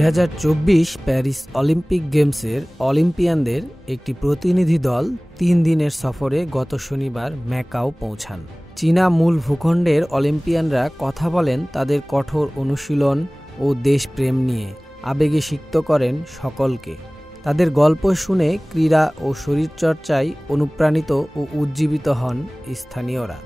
দুই হাজার চব্বিশ প্যারিস অলিম্পিক গেমসের অলিম্পিয়ানদের একটি প্রতিনিধি দল তিন দিনের সফরে গত শনিবার ম্যাকাও পৌঁছান। চীনা মূল ভূখণ্ডের অলিম্পিয়ানরা কথা বলেন তাদের কঠোর অনুশীলন ও দেশপ্রেম নিয়ে, আবেগে সিক্ত করেন সকলকে। তাদের গল্প শুনে ক্রীড়া ও শরীরচর্চায় অনুপ্রাণিত ও উজ্জীবিত হন স্থানীয়রা।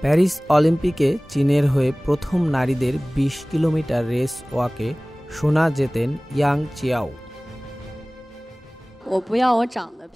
প্যারিস অলিম্পিকে চীনের হয়ে প্রথম নারীদের ২০ কিলোমিটার রেস ওয়াকে শোনা যেতেন ইয়াং চিয়াও।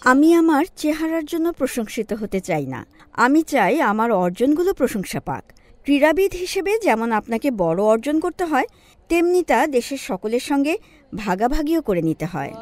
আমি আমার চেহারার জন্য প্রশংসিত হতে চাই না। আমি চাই আমার অর্জনগুলো প্রশংসা পাক। ক্রীড়াবিদ হিসেবে যেমন আপনাকে বড় অর্জন করতে হয় তেমনি তা দেশের সকলের সঙ্গে ভাগাভাগিও করে নিতে হয়।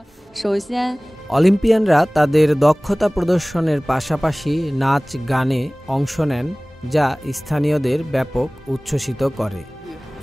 অলিম্পিয়ানরা তাদের দক্ষতা প্রদর্শনের পাশাপাশি নাচ গানে অংশ নেন যা স্থানীয়দের ব্যাপক উচ্ছ্বসিত করে।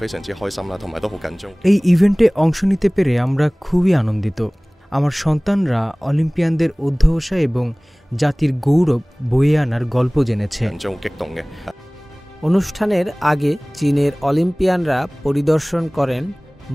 非常之开心啦，同埋都好紧张。 এই ইভেন্টে অংশ নিতে পেরে আমরা খুবই আনন্দিত আমার সন্তানরা অলিম্পিয়ানদের অধ্যবসায় এবং জাতির গৌরব বয়ে আনার গল্প জেনেছে 紧张好激动嘅。 অনুষ্ঠানের আগে চীনের অলিম্পিয়ানরা পরিদর্শন করেন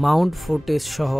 মাউন্ট ফোর্টেস সহ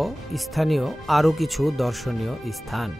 স্থানীয় আরও কিছু দর্শনীয় স্থান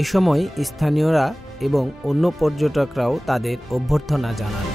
এ সময় স্থানীয়রা এবং অন্য পর্যটকরাও তাদের অভ্যর্থনা জানান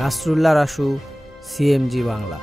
নাসরুল্লাহ রাসু সিএমজি বাংলা।